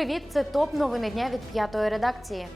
Привіт, це топ новини дня від п'ятої редакції.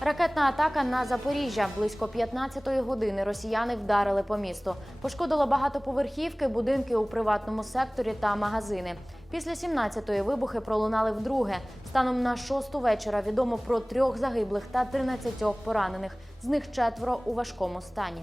Ракетна атака на Запоріжжя. Близько 15-ї години росіяни вдарили по місту. Пошкодило багатоповерхівки, будинки у приватному секторі та магазини. Після 17-ї вибухи пролунали вдруге. Станом на 6 вечора відомо про трьох загиблих та 13 поранених. З них четверо у важкому стані.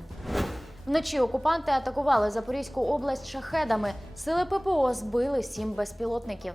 Вночі окупанти атакували Запорізьку область шахедами. Сили ППО збили сім безпілотників.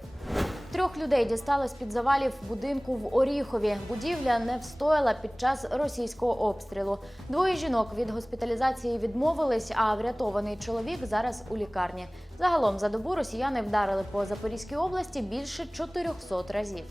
Трьох людей дістали з під завалів будинку в Оріхові. Будівля не встояла під час російського обстрілу. Двоє жінок від госпіталізації відмовились, а врятований чоловік зараз у лікарні. Загалом за добу росіяни вдарили по Запорізькій області більше 400 разів.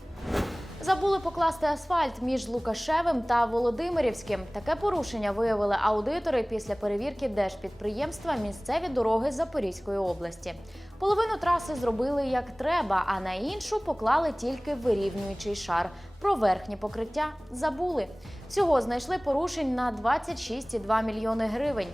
Забули покласти асфальт між Лукашевим та Володимирівським. Таке порушення виявили аудитори після перевірки держпідприємства місцеві дороги Запорізької області. Половину траси зробили як треба, а на іншу поклали тільки вирівнюючий шар. Про верхнє покриття забули. Всього знайшли порушень на 26,2 мільйони гривень.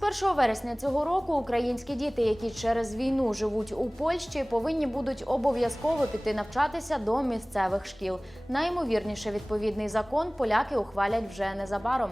З 1 вересня цього року українські діти, які через війну живуть у Польщі, повинні будуть обов'язково піти навчатися до місцевих шкіл. Найімовірніше, відповідний закон поляки ухвалять вже незабаром.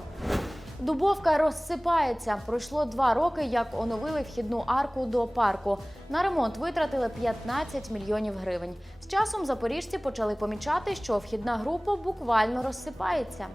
Дубовка розсипається. Пройшло два роки, як оновили вхідну арку до парку. На ремонт витратили 15 мільйонів гривень. З часом запоріжці почали помічати, що вхідна група буквально розсипається.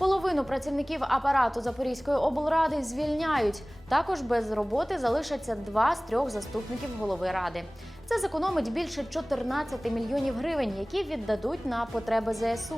Половину працівників апарату Запорізької облради звільняють. Також без роботи залишаться два з трьох заступників голови ради. Це зекономить більше 14 мільйонів гривень, які віддадуть на потреби ЗСУ.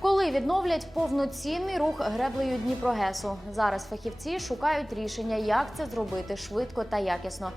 Коли відновлять повноцінний рух греблею Дніпрогесу, зараз фахівці шукають рішення, як це зробити швидко та якісно.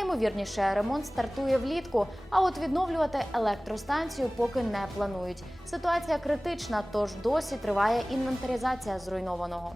Найімовірніше, ремонт стартує влітку, а от відновлювати електростанцію поки не планують. Ситуація критична, тож досі триває інвентаризація зруйнованого.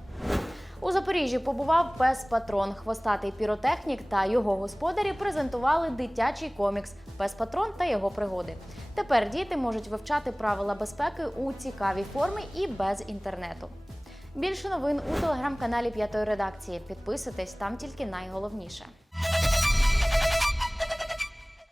У Запоріжжі побував пес Патрон. Хвостатий піротехнік та його господарі презентували дитячий комікс Пес Патрон та його пригоди. Тепер діти можуть вивчати правила безпеки у цікавій формі і без інтернету. Більше новин у телеграм-каналі П'ятої редакції. Підписуйтесь там тільки найголовніше.